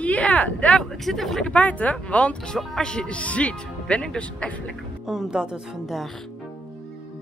Ja, nou, ik zit even lekker buiten. Want zoals je ziet, ben ik dus even lekker. Omdat het vandaag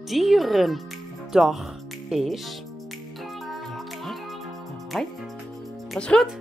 Dierendag is. Ja, hoi. Dat is goed.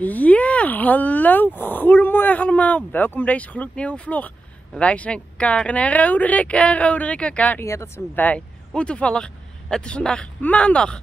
Ja, hallo, goedemorgen allemaal. Welkom bij deze gloednieuwe vlog. Wij zijn Karen en Roderick. En Roderick en Karen, ja dat zijn wij. Hoe toevallig. Het is vandaag maandag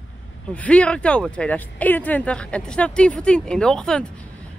4 oktober 2021. En het is nu 10 voor 10 in de ochtend.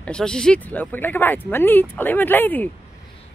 En zoals je ziet loop ik lekker buiten. Maar niet alleen met Lady.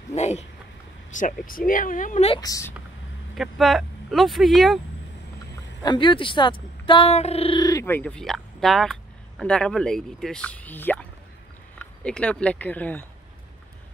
Nee. Zo, ik zie helemaal niks. Ik heb uh, hier. En Beauty staat daar. Ik weet niet of ja, daar. En daar hebben we Lady. Dus ja. Ik loop lekker uh,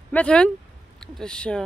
met hun. Dus uh,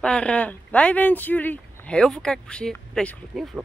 maar uh, wij wensen jullie heel veel kijkplezier op deze gloednieuwe vlog.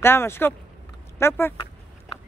Dames, kom. Lopen.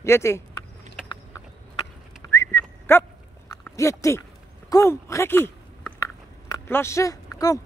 Jutty. Kom. Jutty. Kom, gekkie. Plassen. Kom.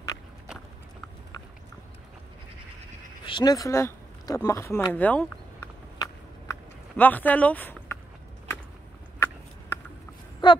Snuffelen. Dat mag voor mij wel. Wacht, Elof. Kom.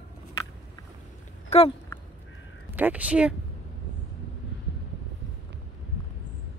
Kom. Kijk eens hier.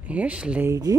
Is Lady.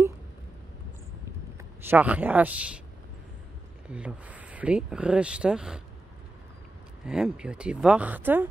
Zachtjes. Lovely. Rustig. En Beauty wachten.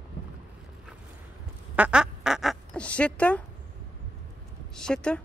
Ah, ah, ah, ah. Zitten. Zitten.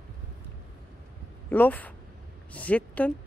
Lof. Zitten.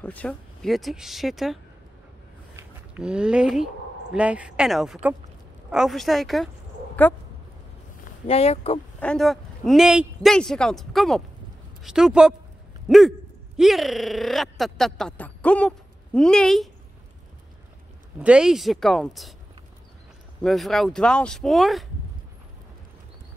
Goed zo. Beauty. Zitten. Lady. Blijf. En over. Kom. Oversteken. Kom. Ja, ja, kom. En door. Nee, deze kant. Kom op. Stoep op. Nu. Hier. Kom op. Nee. Deze kant. Mevrouw Dwaalspoor.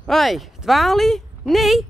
Hoi, Dwalie? Nee.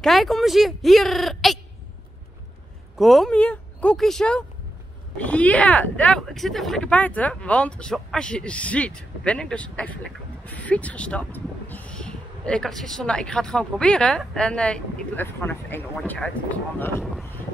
Kijk om eens hier. Hier. Hey. Kom hier. Koekje. Ja, nou, ik zit even lekker buiten. Want zoals je ziet, ben ik dus even lekker op de fiets gestapt. Ik had zoiets van, nou, ik ga het gewoon proberen. En eh, ik doe even gewoon even één oortje uit. Dat is handig.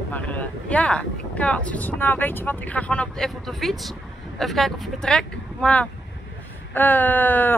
Maar uh, ja, ik uh, had zoiets van, nou, weet je wat, ik ga gewoon op, even op de fiets. Even kijken of ik het trek. Maar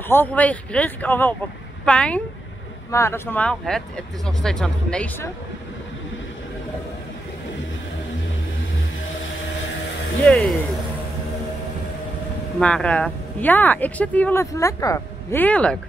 halverwege kreeg ik al wel wat pijn. Maar dat is normaal. Het, het is nog steeds aan het genezen. Jee. Maar uh, ja, ik zit hier wel even lekker. Heerlijk.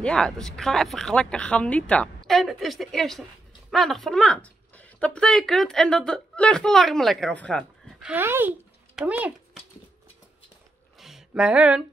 Ja, dus ik ga even lekker genieten. En het is de eerste maandag van de maand. Dat betekent en dat de luchtalarmen lekker afgaan. Hi, kom hier. Maar hun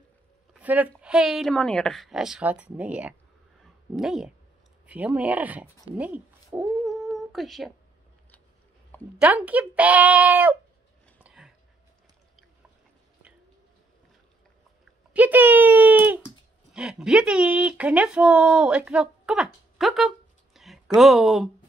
vinden het helemaal niet erg. Hè schat? Nee hè. Nee hè. Vind je helemaal niet erg hè? Nee. Oeh, kusje. Dankjewel. Beauty! Beauty, knuffel. Ik wil, kom maar. Kom, kom. Kom.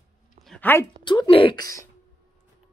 Hij doet niks.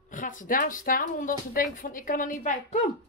Gaat ze daar staan omdat ze denkt van ik kan er niet bij. Kom.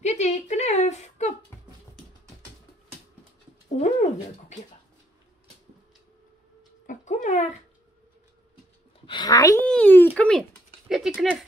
Beauty, knuf. Kom. Oeh, leuk koekje. Kom maar. Hi, kom hier. Beauty, knuf.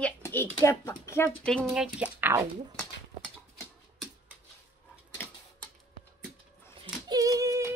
Ja, ik heb een dingetje. Auw.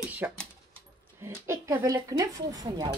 Zo. Ik wil een knuffel van jou.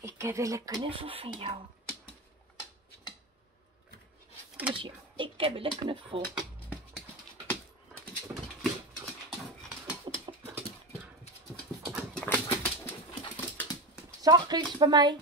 Ik wil een knuffel van jou. Dus ja, een knuffel. Zachtjes bij mij.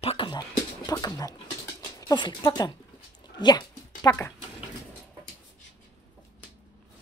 Pak hem dan. Pak hem dan. Loffie, pak hem. Ja, pakken.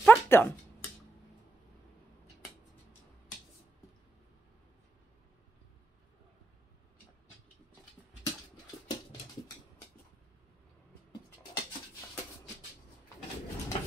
Pak dan.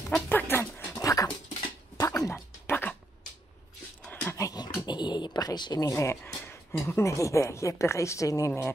Maar pak dan. Pak hem. Pak hem dan. Pak hem. Hey. Nee, je hebt er geen zin in. Hè. Nee, je hebt er geen zin in. Hè.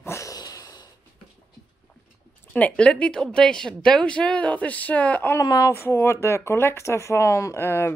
Nee, let niet op deze dozen. Dat is uh, allemaal voor de collecte van uh, uh,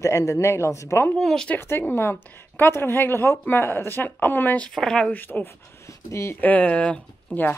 de, en de Nederlandse Brandwondenstichting. Maar ik had er een hele hoop, maar er zijn allemaal mensen verhuisd. Of die, ja,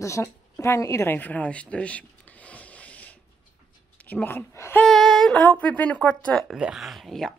er zijn bijna iedereen verhuisd. Dus ze mag een hele hoop weer binnenkort weg. Ja.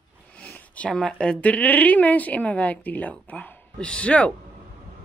Er zijn maar drie mensen in mijn wijk die lopen. Zo,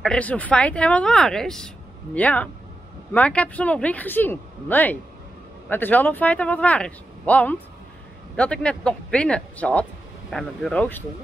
er is een feit en wat waar is. Ja. Maar ik heb ze nog niet gezien. Nee. Maar het is wel een feit dat wat waar is. Want, dat ik net nog binnen zat, bij mijn bureaustoel,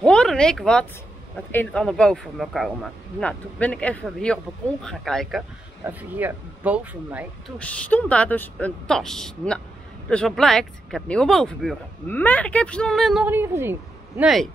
hoorde ik wat het een het ander boven me komen. Nou, toen ben ik even hier op het balkon gaan kijken. Even hier boven mij. Toen stond daar dus een tas. Nou, dus wat blijkt, ik heb nieuwe bovenburen. Maar ik heb ze nog, niet gezien. Nee.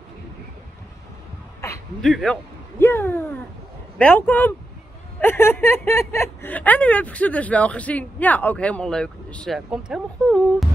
Ah, nu wel. Ja. Welkom en nu heb ik ze dus wel gezien. Ja, ook helemaal leuk. Dus uh, komt helemaal goed.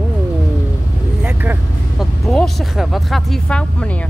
Oeh, lekker. Wat brossige. Wat gaat hier fout, meneer?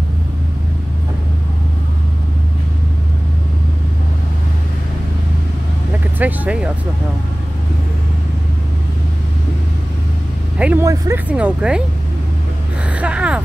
Lekker twee Seats nog wel. Hele mooie vluchting ook, hè? Gaaf.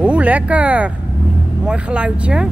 Oeh, lekker. Mooi geluidje.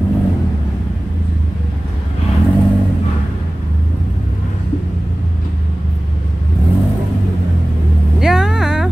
Ja.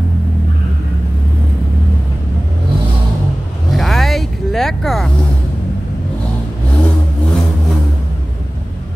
Kijk, lekker.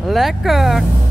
Lekker.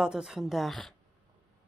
Omdat het vandaag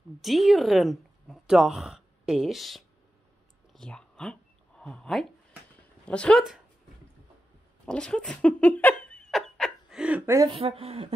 dierendag is. Ja, hoi. Alles goed? Alles goed? even.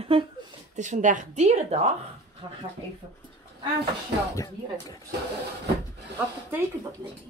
Het is vandaag dierendag. Ga, ga ik even aan ja. hier even opzetten. Wat betekent dat, Lily?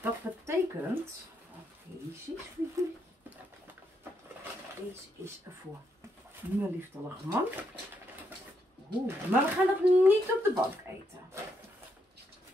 Dat betekent. Is voor jullie. Deze is voor mijn liefdelige man. Oeh, maar we gaan dat niet op de bank eten.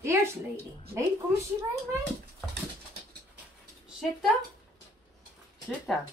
Eerst Lady. Lady, kom eens hierbij mee. Zitten. Zitten.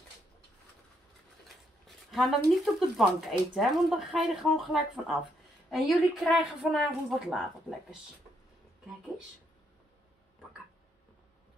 We gaan dat niet op de bank eten, hè, want dan ga je er gewoon gelijk van af. En jullie krijgen vanavond wat later lekkers. Kijk eens. Pakken.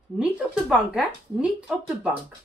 Niet op de bank, hè? Niet op de bank.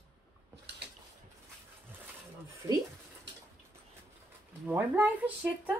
Mooi blijven zitten.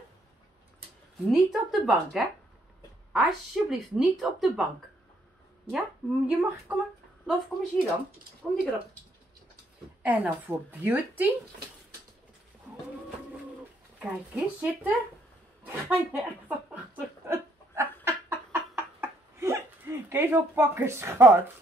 Niet op de bank, hè. Alsjeblieft, niet op de bank. Ja, je mag, kom maar. Lof, kom eens hier dan. Kom die erop. En dan voor Beauty. Kijk eens, zitten. Ga je echt achter. Kun je zo pakken, schat?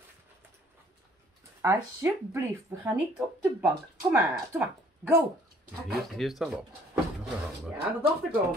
Alsjeblieft, we gaan niet op de bank. Kom maar, kom maar. Go! Hier, hier staat op. Ja, dat dacht ik al.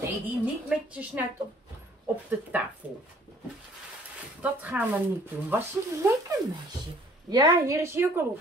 Nee, die niet met je snuit op, op de tafel. Dat gaan we niet doen. Was je lekker, meisje? Ja, hier is hij ook al op.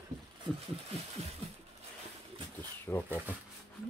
Het is zo koppen.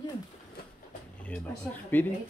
Ja. Hier nog een spiddy.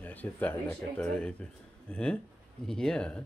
Jij zit daar lekker te eten. Huh? Ja.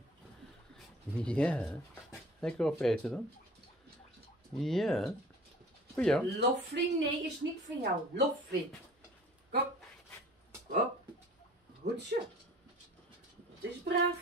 Ja. Lekker opeten dan. Ja. Voor jou. Nee, is niet voor jou. Loffly. Kom. Kom. Goed zo. Het is braaf.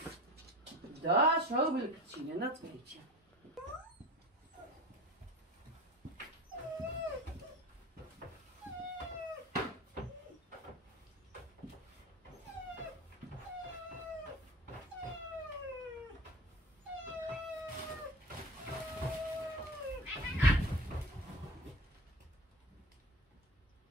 Daar, zo wil ik het zien en dat weet je.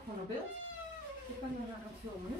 Ook gewoon op beeld. Je kan je aan het filmen nu.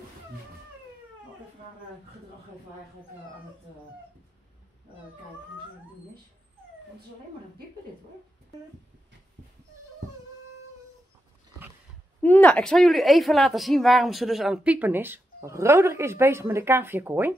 Ook even haar uh, gedrag even eigenlijk aan het kijken hoe ze aan het doen is. Want het is alleen maar een kippen dit hoor. Nou, ik zal jullie even laten zien waarom ze dus aan het piepen is. Roderick is bezig met de caviakooi.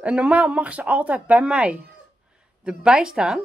En normaal mag ze altijd bij mij erbij staan.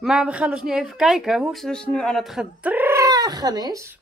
Maar we gaan dus nu even kijken hoe ze dus nu aan het gedragen is.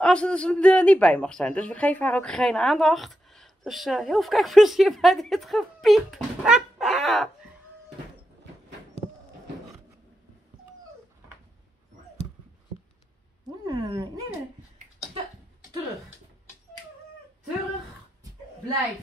Als ze dus er niet bij mag zijn. Dus we geven haar ook geen aandacht. Dus uh, heel veel kijkplezier bij dit gepiep. Hmm, nee, nee. Terug. Terug. Blijf.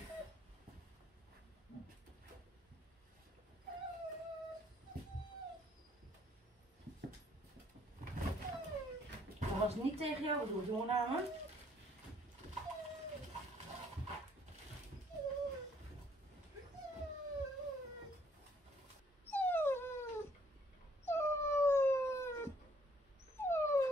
Dat was niet tegen jou doen, jongen. Nou,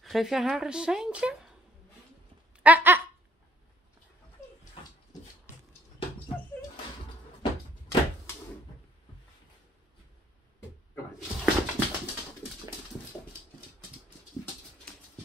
Geef je haar een seintje? Ah, ah.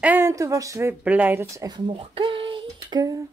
En toen was ze weer blij dat ze even mocht kijken.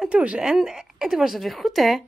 En toen, en, was het weer goed, hè?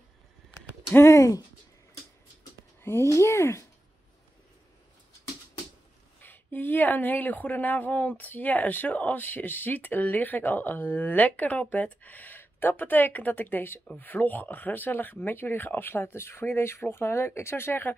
Hey. Ja. Ja, een hele goede avond. Ja, zoals je ziet lig ik al lekker op bed. Dat betekent dat ik deze vlog gezellig met jullie ga afsluiten. Dus vond je deze vlog nou leuk? Ik zou zeggen,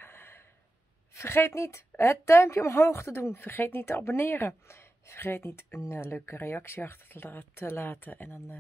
vergeet niet het duimpje omhoog te doen. Vergeet niet te abonneren. Vergeet niet een uh, leuke reactie achter te laten. En dan uh,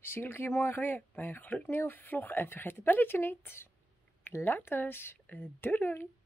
zie ik je morgen weer bij een gloednieuwe vlog. En vergeet het belletje niet. Later. Doei doei.